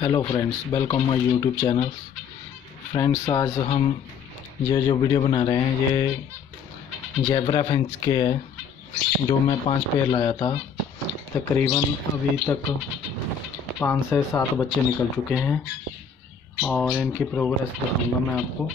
Hello friends welcome my YouTube channel friends आज हम ये जो वीडियो बना रहे हैं, ये जेबरा फेंस के है, जो मैं पाँच पेड़ लाया था। तकरीबन अभी तक पाँच से सात बच्चे निकल चुके हैं और इनकी प्रोग्रेस दिखाऊँगा मैं आपको।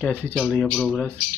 कैसी चल रही है प्रोग्रेस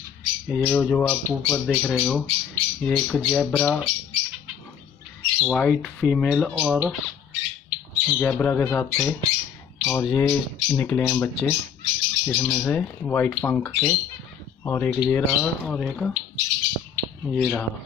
ये जो आप ऊपर देख रहे हो, ये एक जेबरा वाइट फीमेल और जैबरा के साथ थे। और ये निकले हैं बच्चे इसमें से वाइट पंख के और एक ये रहा और एक ये रहा।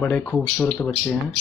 बड़े खूबसूरत बच्चे हैं।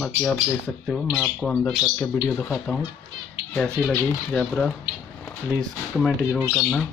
बाकी आप देख सकते हो, मैं आपको अंदर करके वीडियो दिखाता हूँ। कैसी लगी जैबरा? प्लीज़ कमेंट ज़रूर करना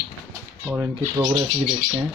और इनकी प्रोग्रेस भी देखते हैं।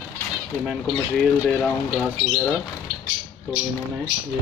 कि मैं इनको मटेरियल दे रहा हूँ, घास वगैरह। तो इन्होंने ये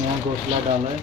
नया घोसला डाला है।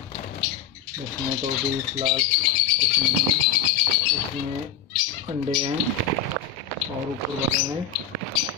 इसमें तो अभी फ़िलहाल कुछ नहीं है। इसमें अंडे हैं और ऊपर वाले में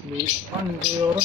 भी अंडे और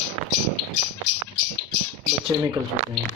बच्चे निकल चुके हैं।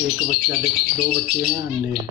एक बच्चा, दो बच्चे हैं, अंडे हैं।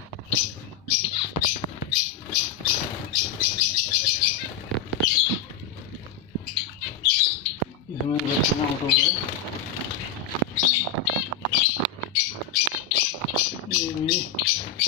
इसमें बच्चे आउट हो गए ये भी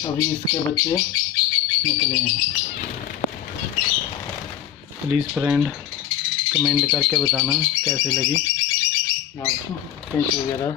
अभी इसके बच्चे निकले हैं। प्लीज़ फ्रेंड कमेंट करके बताना कैसे लगी। आपको पेंच वगैरह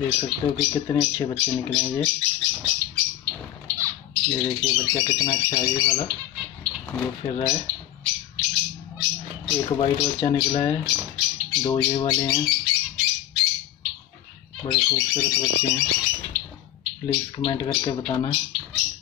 देख सकते हो कि कितने अच्छे बच्चे निकले हैं ये। ये देखिए बच्चा कितना अच्छा है ये वाला। जो फिर रहा है। एक वाइट बच्चा निकला है। दो ये वाले हैं। बड़े खूबसूरत बच्चे हैं। प्लीज़ कमेंट करके बताना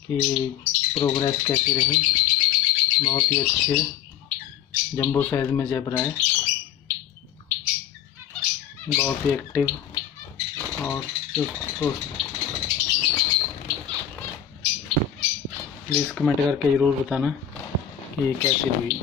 कि प्रोग्रेस कैसी रही। बहुत ही अच्छे। जंबो साइज़ में जेबरा है। बहुत ही एक्टिव और प्लीज़ कमेंट करके ज़रूर बताना कि कैसी हुई